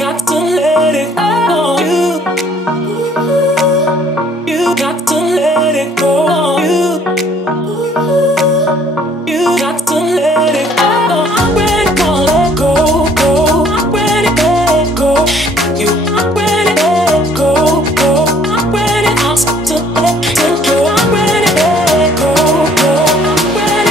got to let it go.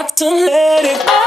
I to let it go.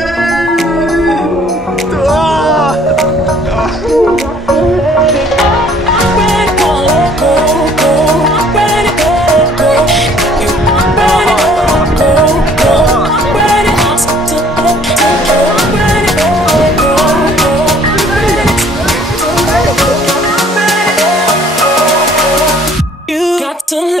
to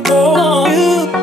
go. Oh. on.